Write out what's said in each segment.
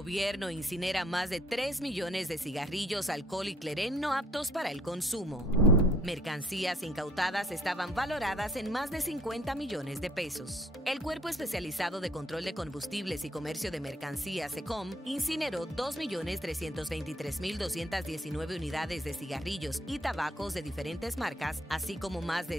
gobierno incinera más de 3 millones de cigarrillos, alcohol y clerén no aptos para el consumo. Mercancías incautadas estaban valoradas en más de 50 millones de pesos. El Cuerpo Especializado de Control de Combustibles y Comercio de Mercancías, SECOM, incineró 2.323.219 unidades de cigarrillos y tabacos de diferentes marcas, así como más de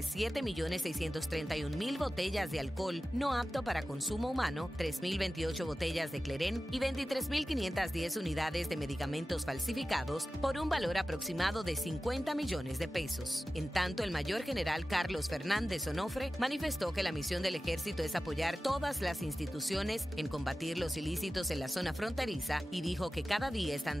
7.631.000 botellas de alcohol no apto para consumo humano, 3.028 botellas de clerén y 23.510 unidades de medicamentos falsificados por un valor aproximado de 50 millones de pesos. En tanto, el mayor general Carlos Fernández Onofre manifestó que la misión del ejército es apoyar todas las instituciones en combatir los ilícitos en la zona fronteriza y dijo que cada día están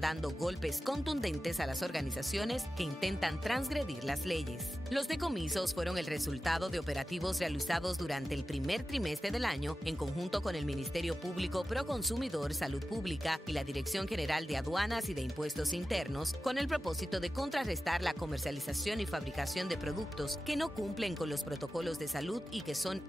dando golpes contundentes a las organizaciones que intentan transgredir las leyes. Los decomisos fueron el resultado de operativos realizados durante el primer trimestre del año en conjunto con el Ministerio Público Proconsumidor, Salud Pública y la Dirección General de Aduanas y de Impuestos Internos con el propósito de contrarrestar la comercialización y fabricación fabricación de productos que no cumplen con los protocolos de salud y que son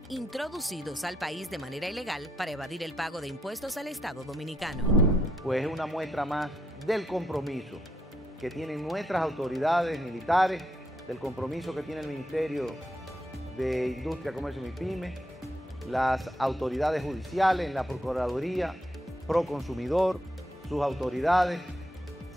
introducidos al país de manera ilegal para evadir el pago de impuestos al Estado dominicano. Pues es una muestra más del compromiso que tienen nuestras autoridades militares, del compromiso que tiene el Ministerio de Industria, Comercio y Pyme, las autoridades judiciales, la Procuraduría, Proconsumidor, sus autoridades,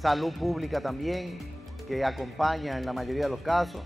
Salud Pública también, que acompaña en la mayoría de los casos,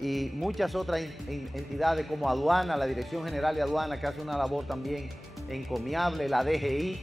y muchas otras entidades como Aduana, la Dirección General de Aduana, que hace una labor también encomiable, la DGI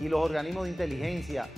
y los organismos de inteligencia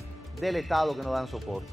del Estado que nos dan soporte.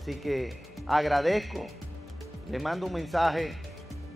Así que agradezco, le mando un mensaje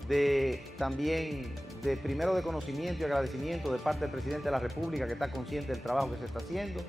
de también de primero de conocimiento y agradecimiento de parte del presidente de la República que está consciente del trabajo que se está haciendo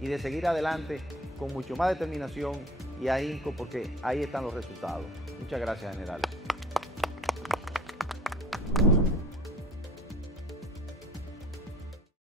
y de seguir adelante con mucho más determinación y ahínco porque ahí están los resultados. Muchas gracias, general.